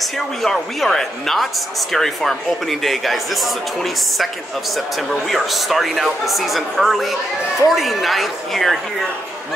guys, here we are. We are at Knott's Scary Farm opening day, guys. This is the 22nd of September. We are starting out the season early. 49th year here.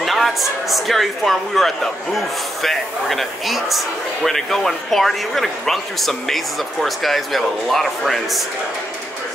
Knott's Scary Farm. We are at the buffet. We're gonna eat. We're gonna go and party. We're gonna run through some mazes, of course, guys. We have a lot of friends.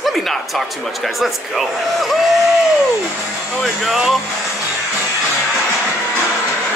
Let me not talk too much, guys. Let's go. There we go.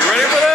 You ready for this?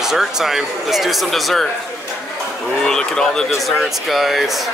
Dessert time. Let's do some dessert. Ooh, look at all the desserts, guys.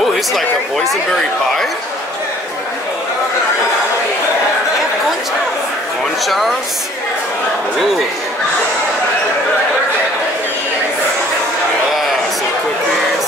Oh, is like a boysenberry pie. Conchas. Ooh. Some cookies.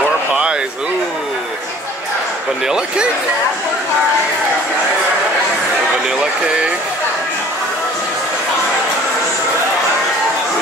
More pies. Ooh. Vanilla cake? A cake.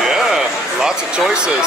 Yeah, lots of choices.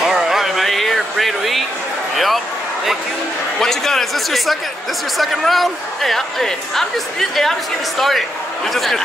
All right. All right, right here, ready to eat. Yep. Thank you. What you got? Is this your second? This your second round? Hey, I, hey, I'm just, hey, I'm just getting started. You're just gonna.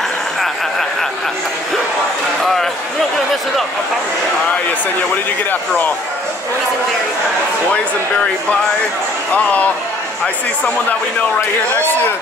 all right. We're not gonna mess it up. I promise. All right, Yesenia. What did you get after all? Boysenberry pie. Boysenberry pie. Uh oh. I see someone that we know right here next to you.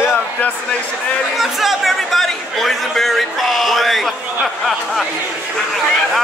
We have Destination Eddie. What's up, everybody? Boysenberry pie.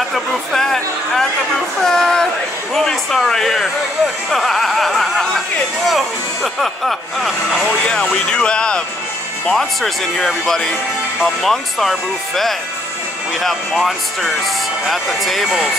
At the buffet. At the buffet. Movie star right here. oh yeah, we do have monsters in here, everybody. Amongst our buffet, we have monsters at the tables.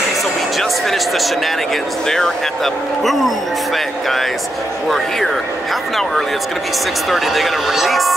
Okay, so we just finished the shenanigans there at the buffet, guys. We're here half an hour early. It's gonna be 6:30. They're gonna release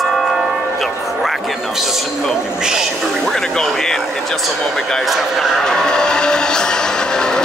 the Kraken of the Shikoku. We're gonna go in in just a moment, guys. Half an hour early.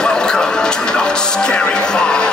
Welcome to Knott's Scary Farm.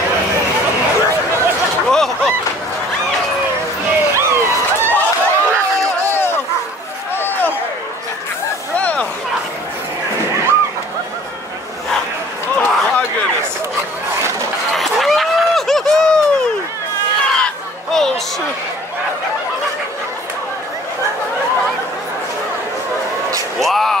Wow.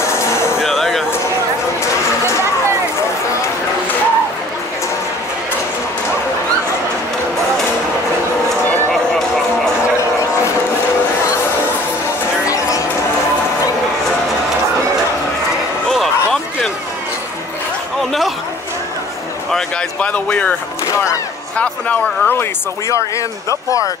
So we are in the park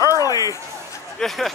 early. Yeah.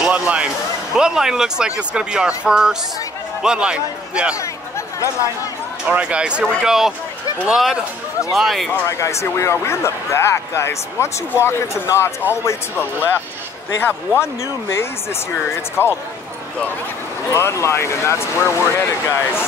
Bloodline. Bloodline looks like it's gonna be our first. Bloodline, yeah. Bloodline. All right, guys, here we go. Bloodline. All right, guys, here we are. We're in the back, guys. Once you walk into Knott's, all the way to the left, they have one new maze this year. It's called the Bloodline, and that's where we're headed, guys.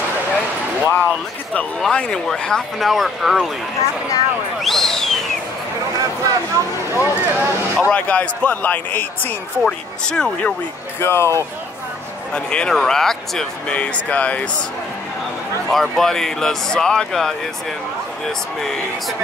Wow, look at the line, and we're half an hour early. Half an hour. All right, guys, Bloodline 1842. Here we go. An interactive maze, guys. Our buddy Lazaga is in this maze.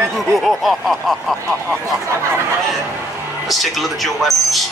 Let's take a look at your weapons.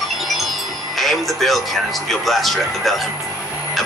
Aim the bell cannons of your blaster at the bell handle and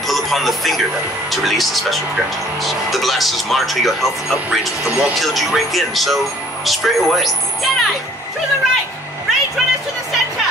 pull upon the finger lever to release the special projectiles. The blasters monitor your health and upgrades with the more kills you rake in, so spray away. Jedi, to the right! Rage runners to the center!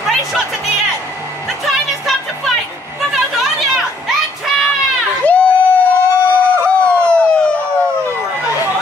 Spray shots at the end! The time has come to fight! For Valdonia! Enter!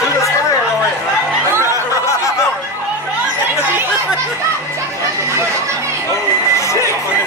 To the fire,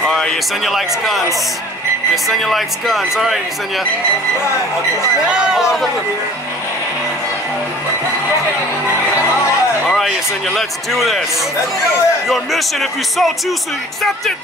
Alright, you send your likes guns. Yesenia likes guns. All right, Yesenia. All right, Yesenia, let's do this. Your mission, if you so choose to accept it.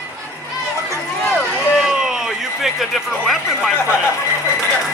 Oh, you picked a different weapon, my friend.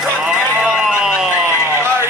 Oh. Alright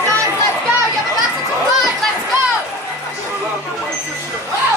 guys, let's go! You have a lesson to learn! Let's go!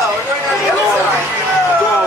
Go,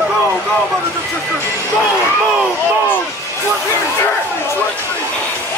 go, go, brothers and sisters. Move, move.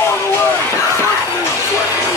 All the way. Swiftly, swiftly.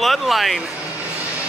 Bloodline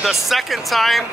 the second time.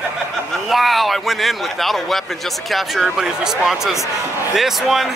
Wow, I went in without a weapon just to capture everybody's responses. This one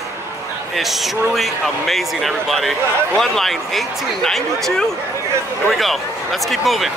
is truly amazing, everybody. Bloodline 1892. Here we go. Let's keep moving.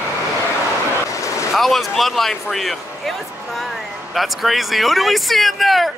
How was Bloodline for you? It was fun. That's crazy. Who do we see in there?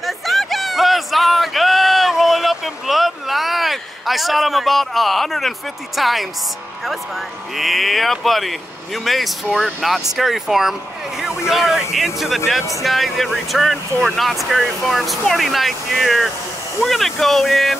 The saga! Lazaga rolling up in bloodline. I That shot was him fun. about 150 times. That was fun. Yeah, buddy. New maze for Knott's Scary Farm. Here we are into the depths, guys. In return for Knott's Scary Farm's 49th year, we're gonna go in,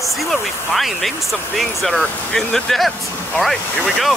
see what we find. Maybe some things that are in the depths. All right, here we go.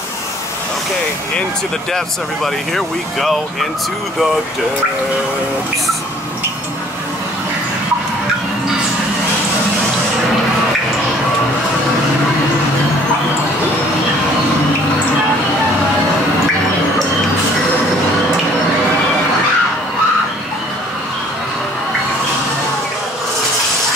Okay, into the depths, everybody. Here we go into the depths.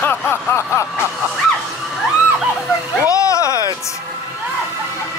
What?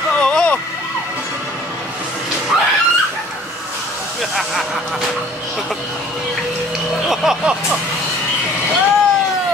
Oh, oh.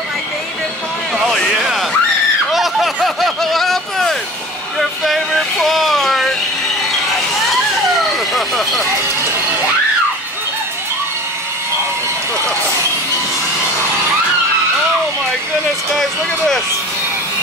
My favorite part. Oh, yeah. Oh, what happened? Your favorite part. Goodness, guys. Look at this.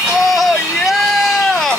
Oh, yeah.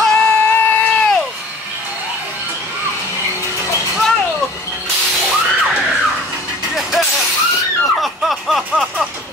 Oh! Oh! Here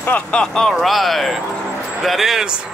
All right. That is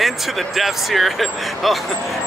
into the depths here. Oh,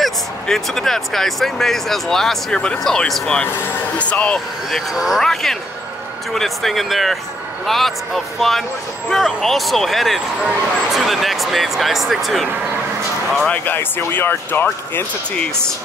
it's into the depths, guys. Same maze as last year, but it's always fun. We saw the Kraken doing its thing in there. Lots of fun. We're also headed to the next maze, guys. Stick tuned. All right, guys, here we are, Dark Entities.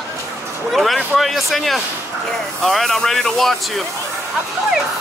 You ready for it, Yesenia? Yes. All right, I'm ready to watch you. Of course.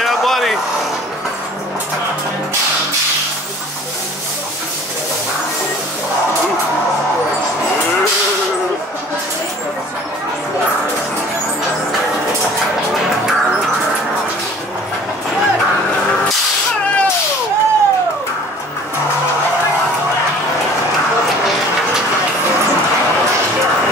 Yeah, buddy. Whoa,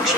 Multiple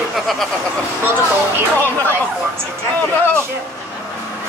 alien life forms detected on the ship.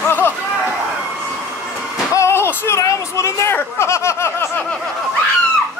Oh, oh, shoot, I almost went in there.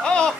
oh.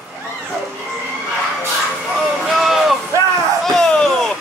Oh, no. Oh.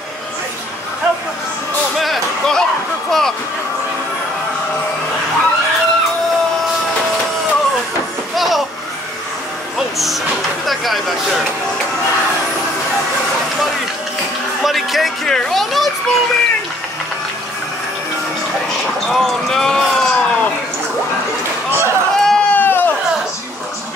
Oh, man. Go help him. Oh. Oh. Oh, shoot. Look at that guy back there. Moving. Oh, no.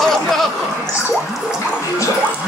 Oh no!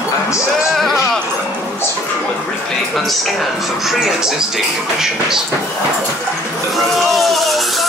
Oh, yeah! Ripley and scan for pre-existing conditions. Oh,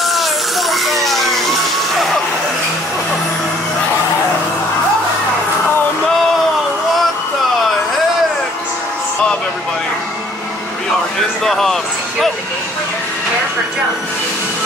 the hub. Secure the gateway. Prepare for jump.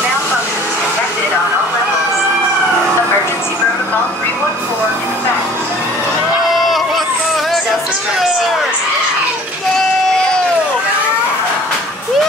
Malfunctions detected on all levels. Emergency protocol 314 in effect. Oh, what the heck is Self-destruct sequence initiated. No!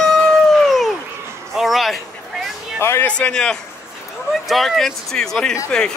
All right. All right, Yesenia. Oh Dark entities. What do you think?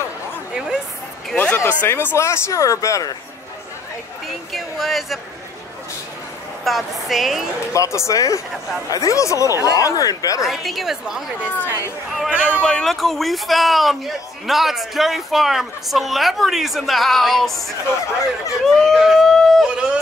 It was good. Was it the same as last year or better? I think it was a, about the same. About the same? About the I think it was a little I don't know. longer and better. I think it was longer this time. All right, everybody, look who we found. Knott's Scary Farm. Celebrities in the house.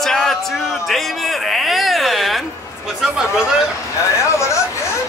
Tattoo David and... What's up, my brother? Yeah, yeah, what up, dude?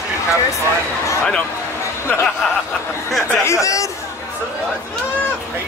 I know. David?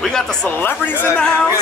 We got the celebrities in the house.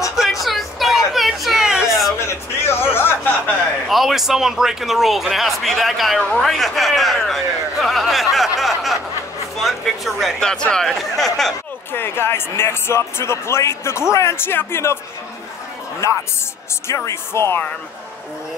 No pictures, no pictures. Yeah, with a T, all right. Always someone breaking the rules, and it has to be that guy right there. Fun picture ready. That's right. okay, guys, next up to the plate, the grand champion of Knott's Scary Farm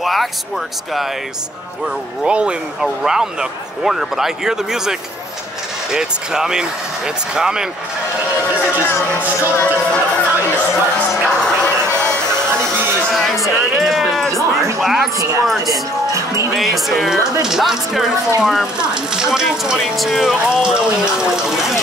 Waxworks, guys. We're rolling around the corner, but I hear the music. It's coming. It's coming. The Waxworks base here. Scary Farm 2022. Oh,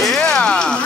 yeah.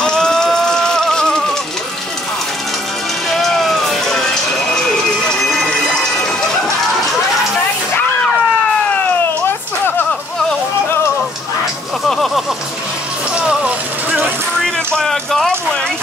Oh, no. What's up? Oh, no. Oh, oh, oh. We were greeted by a goblin.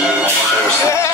You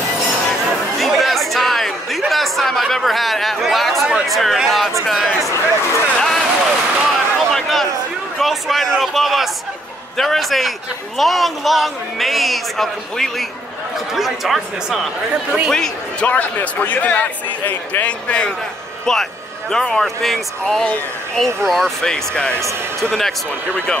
go.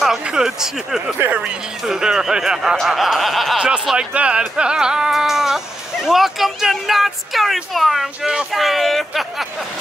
How could you? Very easy. Just like that. Welcome to Knott's Scary Farm, girlfriend.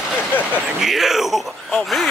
You! oh, me?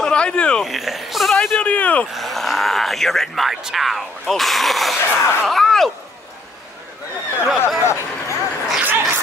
What did I do? What did I do to you? Ah, you're in my town. Oh, shit. Ow!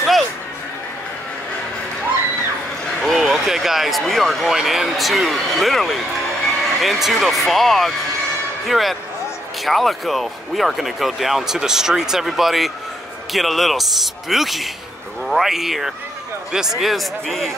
No! Oh, okay, guys, we are going into, literally, into the fog here at Calico. We are gonna go down to the streets, everybody. Get a little spooky right here. This is the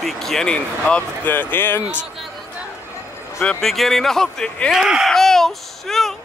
beginning of the end. The beginning of the end. Oh, shoot.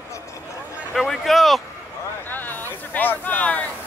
Here we go. Oh no.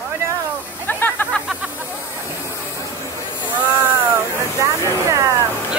You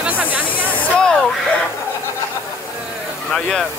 haven't come down yet? So. Not yet.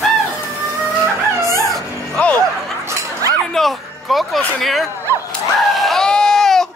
Oh, I didn't know Coco's in here. Oh!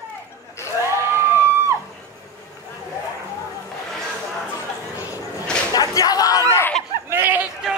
Me do!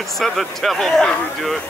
It said the devil made me do it.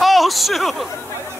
oh shoot!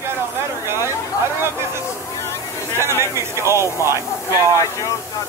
got a letter, guys. I don't know if this is. Kind of make me scared. Oh my god,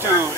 dude!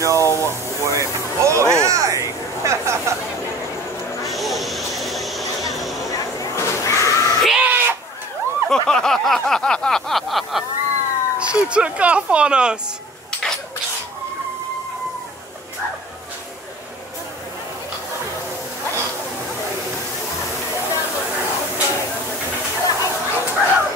No way. Oh, hey! She took off on us.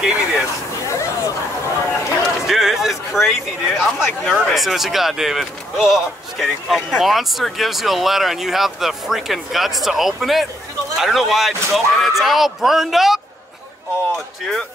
Gave me this. Dude, this is crazy, dude. I'm like nervous. See what you got, David. Oh, just kidding. A monster gives you a letter and you have the freaking guts to open it, I don't know why I just opened and it. it's dude. all burned up. Oh, dude.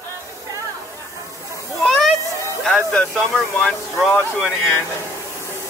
What? As the summer months draw to an end,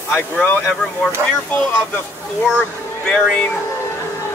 I grow ever more fearful of the forbearing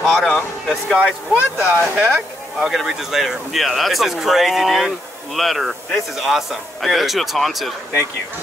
autumn. The skies. What the heck? I'm gonna read this later. Yeah, that's This a is crazy, long dude. letter. This is awesome. I Dude, bet you it's haunted. Thank you.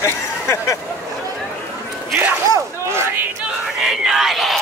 Yeah! Naughty, naughty, naughty!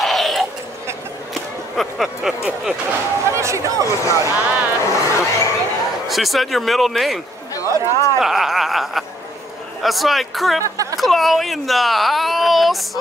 How did she know it was naughty? She said your middle name. Naughty. That's right, Crypt Claw in the house.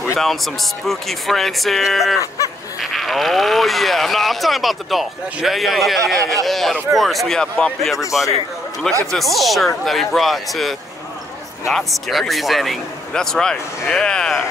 we found some spooky friends here. Oh yeah, I'm not. I'm talking about the doll. Yeah, yeah, yeah, yeah, yeah. But of course, we have Bumpy. Everybody, look at this shirt that he brought to not scary. Representing. Farm. That's right. Yeah.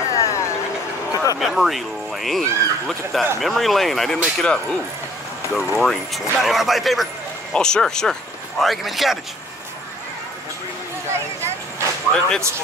Memory Lane. Look at that. Memory Lane. I didn't make it up. Ooh. The Roaring Twenty. Now, you want to buy a paper? Oh, sure, sure. All right, give me the cabbage. It- it's.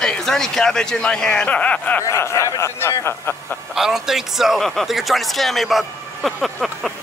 Hey, is there any cabbage in my hand? Is there any cabbage in there? I don't think so. I think you're trying to scam me, bud.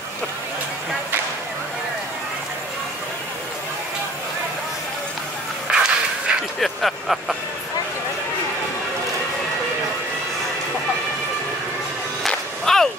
Oh!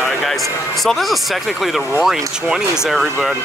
All right, guys. So this is technically the Roaring Twenties, everyone.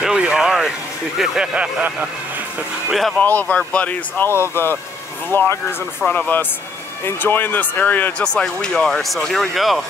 Here we are. Yeah. We have all of our buddies, all of the vloggers in front of us. enjoying this area just like we are. So here we go.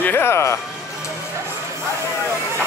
Yeah.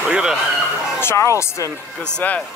Look at the Charleston Gazette.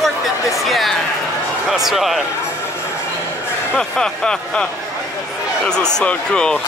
Yeah, make it this year. That's right. this is so cool.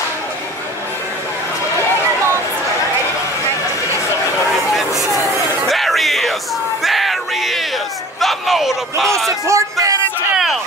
There he is! There he is! The Lord of The most Lies! important man in town.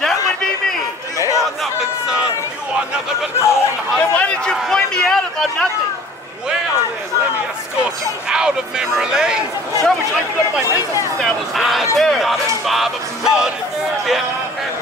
That would be me. You are nothing, sir. You are nothing but born Then why did you point me out if I'm nothing? Well then, let me escort you out of memory lane. Sure, would you like to go to my business establishment? I right do there? not imbibe of mud and spit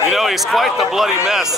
You know, he's quite the bloody mess.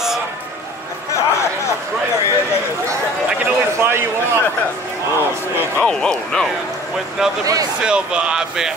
I can always buy you off. Oh, oh, no. with nothing but silver, I bet.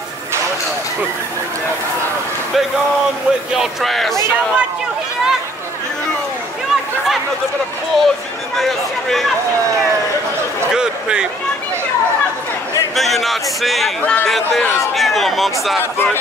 Be gone with your trash, We don't want you here. You You want to are nothing but a poison in their street. Good people. Do you not see that there is evil amongst thy foot?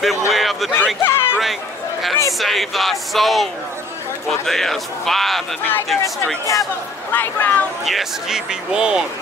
Beware of the drink you drink and save thy soul. For there's fire underneath these streets. Yes, ye be warned.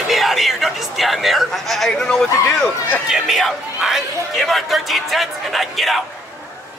Get me out of here. Don't just stand there. I, I don't know what to do. Get me out. I give her 13 cents and I can get out.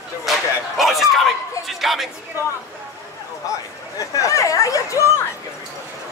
Okay. Oh, she's coming. She's coming. Oh, Hi. Hey, how you doing?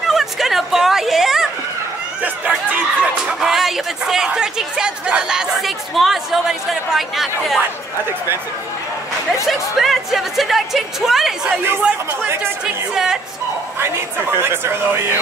No one's gonna buy it. Just 13 cents. Come on. Yeah, you've been saying 13 cents for the last six months. Nobody's gonna buy nothing. That's expensive. It's expensive. It's a 1920, so you wouldn't with 13 cents. I need some elixir though, you.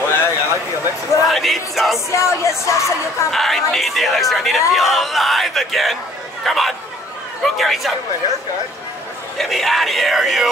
Well, I, I like the elixir. Well, I you need some. sell yourself so you can I need the elixir. I need to feel alive again. Come on. Go give me some. Get me out of here, you.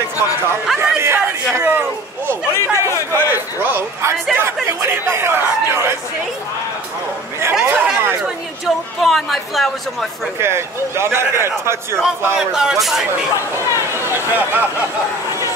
Take some off top. I'm gonna cut it through. Oh, what are you doing? Cut his throat. I'm They're stuck. What do you mean the I'm flowers, doing? See? Yeah, That's what oh happens my- when you don't buy my flowers or my fruit. Okay, I'm not no, gonna no. touch your Don't buy flowers flowers me.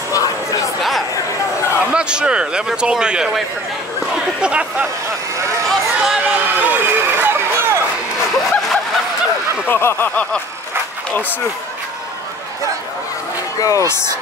What is that? I'm not sure. They haven't told me yet. away from me. Oh, shoot. Here it goes.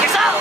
Your soul.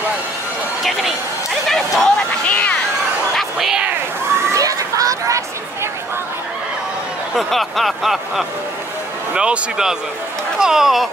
Give it to me. That is not a soul, that's a hand. That's weird. He doesn't follow directions very well. no, she doesn't. Oh.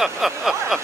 Oh.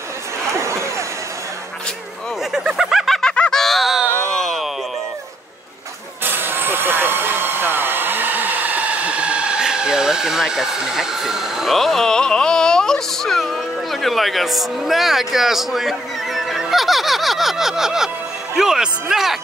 You're looking like a snack tonight. Oh, oh, oh, shoot. Looking like a snack, Ashley. You're a snack.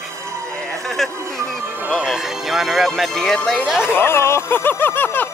Uh-oh. You want to rub my beard later? Uh-oh.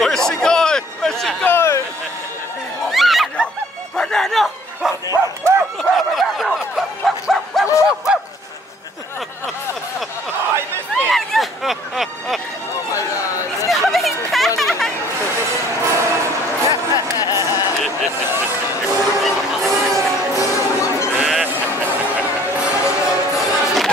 Where's she going? Where's she going? He's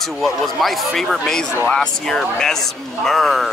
to what was my favorite maze last year, Mesmer.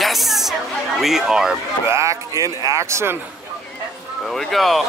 Yes, we are back in action. There we go.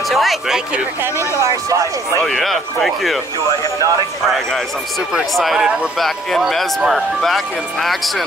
Enjoy. Thank Thank, you. you. for coming to our show Oh yeah, thank you. All right, guys, I'm super excited. We're back in Mesmer, back in action.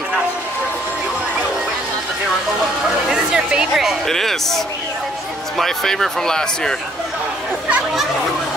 This is your favorite. It is. It's my favorite from last year.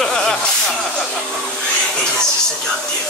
It is seductive.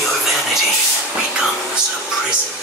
Your vanity becomes a prison.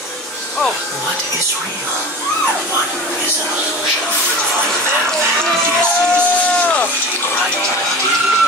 Oh. What is real and what is an illusion? From that, you see the ah. right.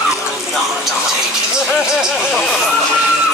You will not take it.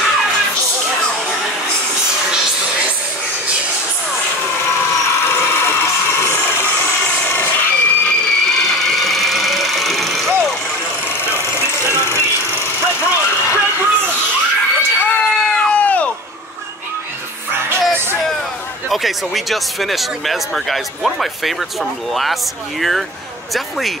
Okay, so we just finished Mesmer, guys. One of my favorites from last year. Definitely,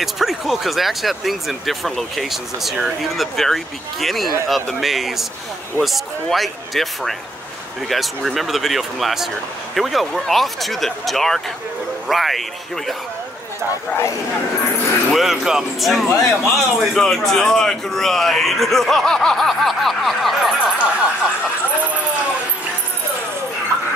it's pretty cool because they actually had things in different locations this year. Even the very beginning of the maze was quite different. If you guys remember the video from last year. Here we go. We're off to the dark ride. Here we go. Welcome to the dark ride.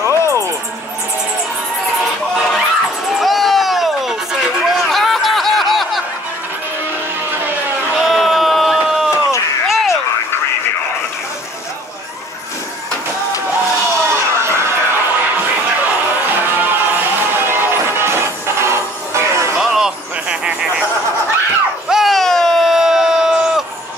Oh,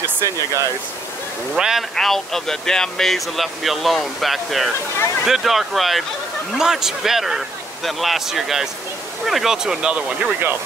means Yesenia, guys, ran out of the damn maze and left me alone back there. The Dark Ride, much better than last year, guys. We're gonna go to another one. Here we go.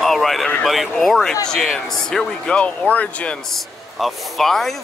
All right, everybody, Origins. Here we go, Origins. A five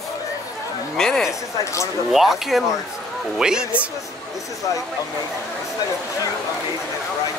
minute walk-in wait? This, was, this is like amazing. This is like a cute, amazing ride.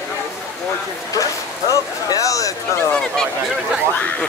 Origins first. Oh, Calico. over there. We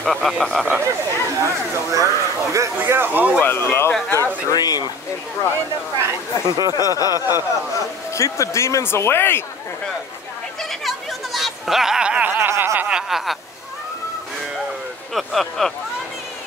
got, we got Ooh, I love the athlete green. In front. In the front. Keep the demons away! It didn't help you in the last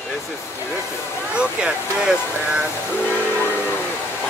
This is, this is, look at this, man.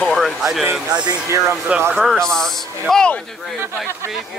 Origins. I think, I think Hiram's the about curse. to come out. You know,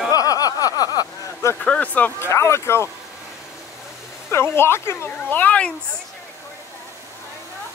oh! the curse of Calico. They're walking the lines.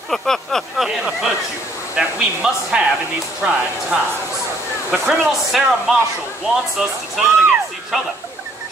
and a virtue that we must have in these trying times. The criminal Sarah Marshall wants us to turn against each other.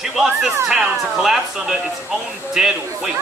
She wants this town to collapse under its own dead weight.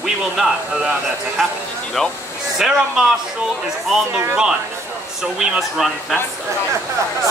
We will not allow that to happen. Nope. Sarah Marshall is on the run, so we must run faster.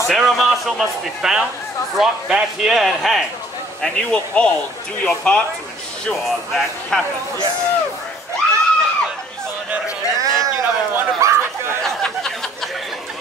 Sarah Marshall must be found, brought back here, and hanged. And you will all do your part to ensure that happens.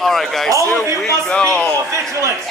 All right, guys, All here of you we must go. be more vigilant.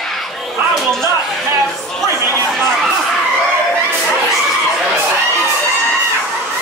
I will not have screaming in my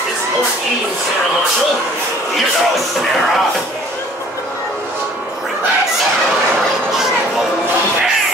It's more eating, Sarah Marshall. You know, Sarah.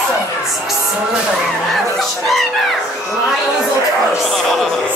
Sons of Silver Lions of our souls.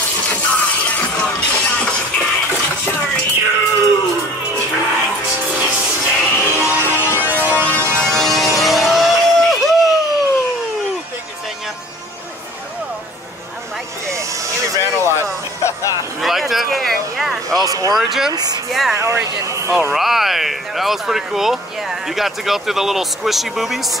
Squishy boobies.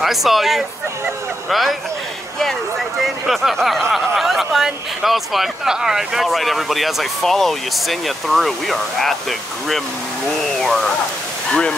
I saw Yes. you, right? Yes, I did. that was fun. That was fun. All right, All right, everybody. As I follow Yesenia through, we are at the Grim War. Grim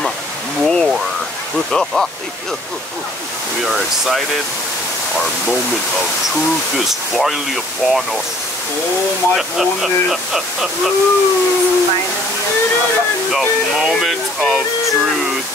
War. we are excited. Our moment of truth is finally upon us. Oh my goodness. the moment of truth.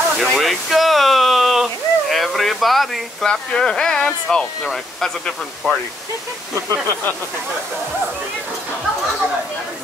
Oh, here we go. Everybody, clap your hands. Oh, never mind. That's a different party.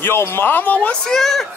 Yo, mama was here?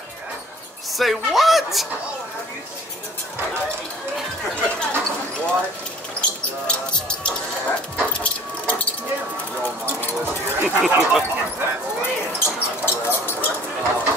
Say what?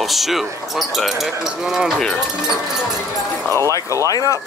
oh shoot, what the heck is going on here? I don't like a lineup.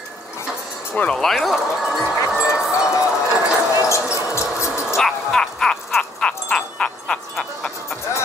We're in a lineup?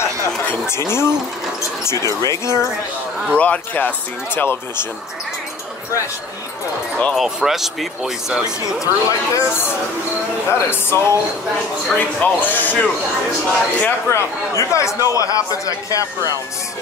and we continue to the regular broadcasting television. Fresh people. Uh-oh, fresh people, he says. Breaking through like this? That is so creepy. Oh, shoot. Campground. You guys know what happens at campgrounds.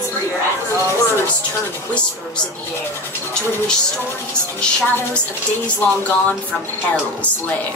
Words turn whispers in the air to unleash stories and shadows of days long gone from hell's lair.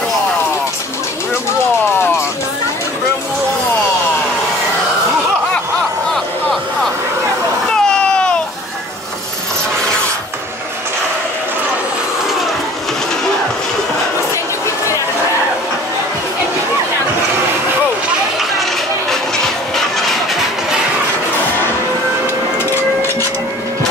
Grimoire! Grimoire!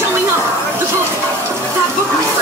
Showing up. The book. That book was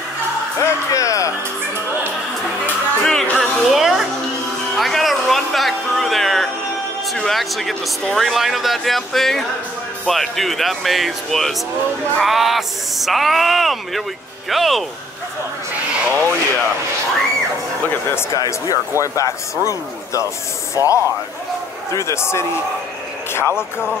Calico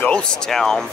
Ghost Town.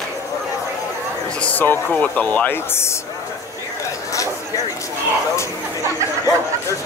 This is so cool with the lights. There's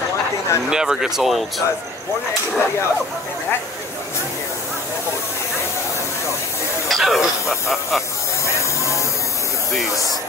one thing I know Never gets old. more than anybody else. And that Look at these.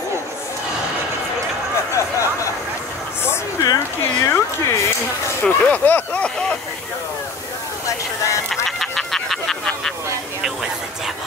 Spooky it was the devil.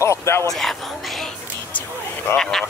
Oh, that one. Devil made me do it. Uh -oh.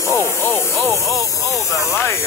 oh, oh, oh, oh, oh, the light.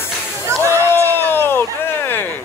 Oh, dang.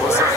What's up?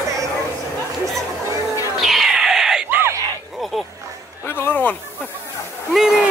Oh, look at the little one.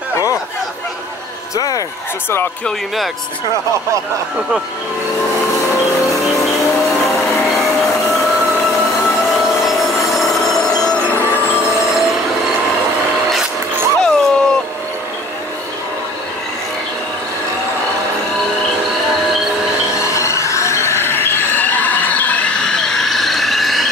Huh? Oh. Dang, she said I'll kill you next.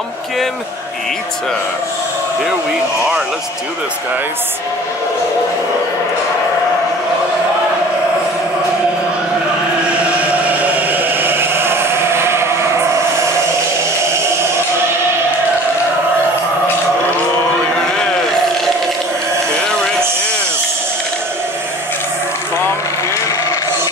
Pumpkin Eater. Here we are. Let's do this, guys.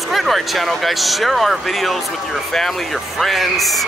Subscribe to our channel, guys. Share our videos with your family, your friends.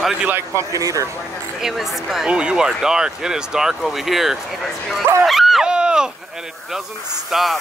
How did you like Pumpkin Eater? It was fun. Oh, you are dark. It is dark over here. It is really ah! fun. Oh, and it doesn't stop.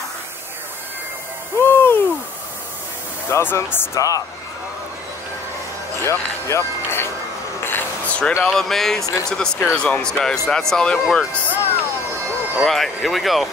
Woo! Doesn't stop. Yep, yep. Straight out of the maze into the scare zones, guys. That's how it works. All right, here we go.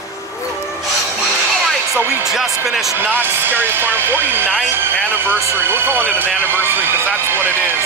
So we just finished Knott's Scary Farm 49th anniversary. We're calling it an anniversary because that's what it is.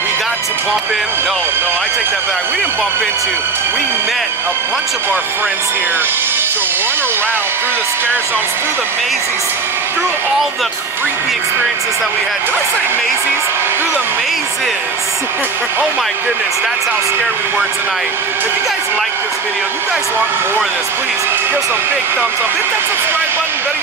We got to bump in. No, no, I take that back. We didn't bump into. We met a bunch of our friends here to run around through the scare zones, through the mazes, through all the creepy experiences that we had. Did I say mazes? Through the mazes. oh my goodness, that's how scared we were tonight. If you guys like this video, if you guys want more of this, please give us a big thumbs up. Hit that subscribe button. Better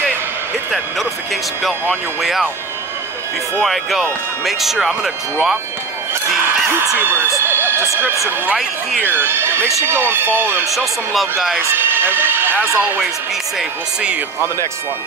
yet, hit that notification bell on your way out. Before I go, make sure I'm gonna drop the YouTubers description right here. Make sure you go and follow them. Show some love, guys. And as always, be safe. We'll see you on the next one.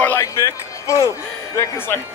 or like Vic. Boom. Vic is like.